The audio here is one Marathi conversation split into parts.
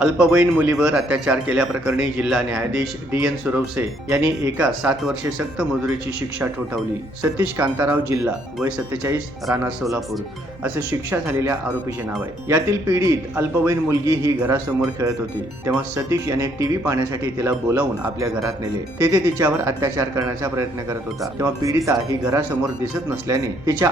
अल्पवयीन मुलीवर अत्याचार केल्याप्रकरणी जिल्हा न्यायाधीश डी एन सुरवसे यांनी एका सात वर्षे सक्त मजुरीची शिक्षा ठोठावली. सतीश कांताराव जिल्हा वय सत्तेचाळीस राणा सोलापूर असे शिक्षा झालेल्या आरोपीचे नाव आहे. यातील पीडित अल्पवयीन मुलगी ही घरासमोर खेळत होती. तेव्हा सतीश याने टीव्ही पाहण्यासाठी तिला बोलावून आपल्या घरात नेले. तेथे तिच्यावर अत्याचार करण्याचा प्रयत्न करत होता. तेव्हा पीडिता ही घरासमोर दिसत नसल्याने तिच्या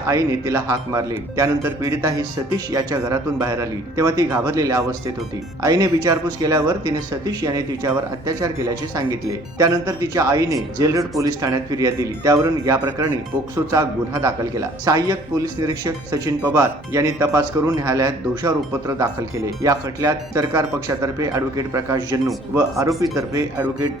आईने तिला हाक मारली. त्यानंतर पीडिता ही सतीश याच्या घरातून बाहेर आली. तेव्हा ती घाबरलेल्या अवस्थेत होती. आईने विचारपूस केल्यावर तिने सतीश याने तिच्यावर अत्याचार केल्याचे सांगितले. त्यानंतर तिच्या आईने जेलरोड पोलीस ठाण्यात फिर्याद दिली. त्यावरून या प्रकरणी पोक्सोचा गुन्हा दाखल केला. सहाय्यक पोलीस निरीक्षक सचिन पवार यांनी तपास करून न्यायालयात दोषारोपपत्र दाखल केले. या खटल्यात सरकार पक्षातर्फे अॅडव्होकेट प्रकाश जन्नू व आरोपीतर्फे अॅडव्होकेट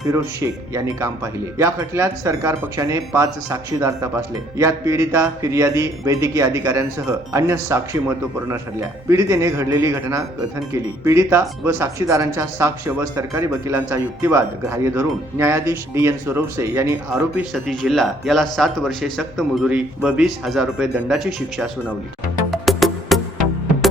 फिरोज शेख यांनी काम पाहिले. या खटल्यात सरकार पक्षाने पाच साक्षीदार तपासले. यात पीडिता फिर्यादी वैद्यकीय अधिकाऱ्यांसह अन्य साक्षी महत्त्वपूर्ण ठरल्या. पीडितेने घडलेली घटना कथन केली. पीडिता व साक्षीदारांच्या साक्ष व सरकारी वकिलांचा युक्तिवाद ग्राह्य धरून न्यायाधीश डी एन सोरवसे यांनी आरोपी सतीश जिल्हा याला सात वर्षे सक्त मजुरी व वीस हजार रुपये दंडाची शिक्षा सुनावली.